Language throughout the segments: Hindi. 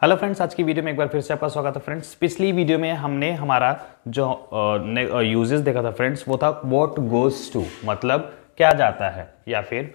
हेलो फ्रेंड्स, आज की वीडियो में एक बार फिर से आपका स्वागत है फ्रेंड्स। पिछली वीडियो में हमने हमारा जो यूजेस देखा था फ्रेंड्स, वो था वॉट गोज टू मतलब क्या जाता है, या फिर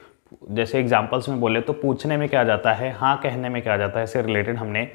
जैसे एग्जांपल्स में बोले तो पूछने में क्या जाता है हाँ कहने में क्या जाता है, इससे रिलेटेड हमने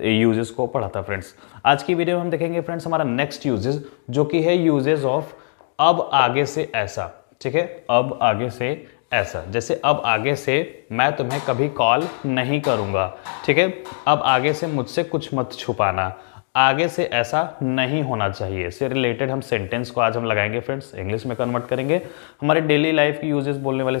यूजेस को पढ़ा था फ्रेंड्स। आज की वीडियो में हम देखेंगे फ्रेंड्स हमारा नेक्स्ट यूजेस जो कि है यूजेस ऑफ़ अब आगे से ऐसा, ठीक है? अब आगे से ऐसा, जैसे अब आगे से मैं तुम्हें कभी कॉल नहीं करूँगा, ठीक है? अब आगे से मुझसे कुछ मत छुपाना। आगे से ऐसा नहीं होना चाहिए। इससे रिलेटेड हम सेंटेंस को आज हम लगाएँगे फ्रेंड्स इंग्लिश में कन्वर्ट करेंगे। हमारे डेली लाइफ की यूजेस बोलने वाले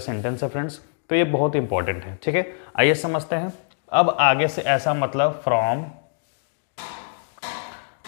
सेंटेंस है फ्रेंड्स तो ये बहुत इंपॉर्टेंट है, ठीक है? आइए समझते हैं। अब आगे से ऐसा मतलब फ्रॉम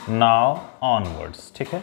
नाउ ऑनवर्ड्स ठीक है?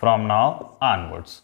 फ्रॉम नाउ ऑनवर्ड्स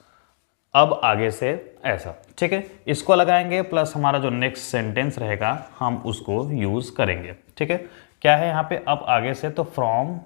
अब आगे से ऐसा, ठीक है? इसको लगाएँगे प्लस हमारा जो नेक्स्ट सेंटेंस रहेगा, हम उसको यूज़ करेंगे, ठीक है? क्या है यहाँ पे? अब आगे से तो from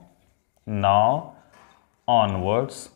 now onwards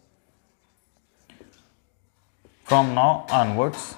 from now onwards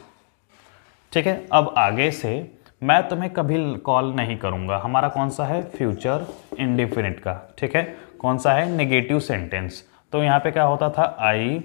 ठीक है? अब आगे से मैं तुम्हें कभी कॉल नहीं करूँगा। हमारा कौन सा है? फ्यूचर इंडिफिनिट का, ठीक है? कौन सा है? नेगेटिव सेंटेंस तो यहाँ पे क्या होता था? आई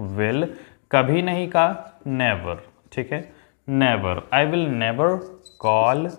विल कभी नहीं कहा नेवर ठीक है? Never I will never call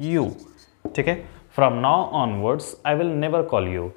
you ठीक है? From now onwards I will never call you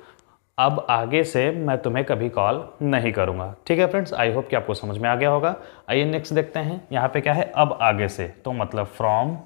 अब आगे से मैं तुम्हें कभी कॉल नहीं करूँगा। ठीक है फ्रेंड्स आई होप कि आपको समझ में आ गया होगा। आइए नेक्स्ट देखते हैं। यहाँ पे क्या है? अब आगे से। तो मतलब from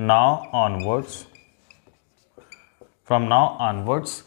now onwards from now onwards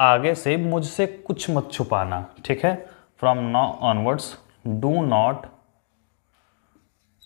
आगे से मुझसे कुछ मत छुपाना। ठीक है? From now onwards do not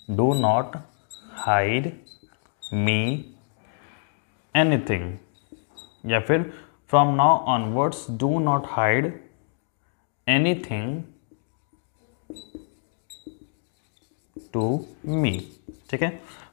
do not hide me anything या फिर from now onwards do not hide anything to me ठीक है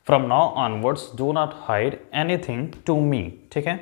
from now onwards do not hide anything to me ठीक है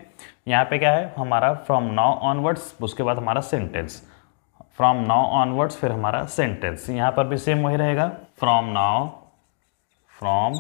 यहाँ पे क्या है हमारा फ्रॉम नाउ ऑनवर्ड्स उसके बाद हमारा सेंटेंस फ्रॉम नाउ ऑनवर्ड्स फिर हमारा सेंटेंस यहाँ पर भी सेम वही रहेगा। From now from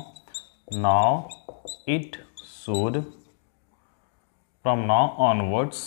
now it should from now onwards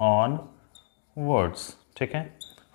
onwards ठीक है?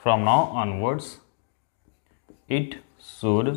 From now onwards it should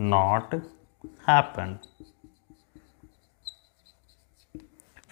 not happen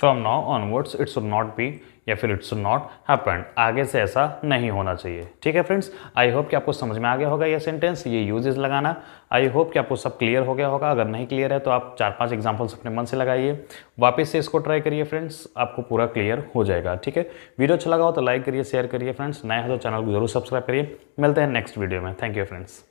from now onwards it should not be या फिर इट्स नॉट हैपन आगे से ऐसा नहीं होना चाहिए। ठीक है फ्रेंड्स? आई होप कि आपको समझ में आ गया होगा ये सेंटेंस ये यूजेस लगाना। आई होप कि आपको सब क्लियर हो गया होगा। अगर नहीं क्लियर है तो आप चार पाँच एग्जाम्पल्स अपने मन से लगाइए। वापस से इसको ट्राई करिए फ्रेंड्स। आपको पूरा क्लियर हो जाएगा। ठीक है? वीडियो अच्छा लगा हो तो लाइक करिए शेयर करिए फ्रेंड्स। नए हो तो चैनल को ज़रूर सब्सक्राइब करिए। मिलते हैं नेक्स्ट वीडियो में। Thank you friends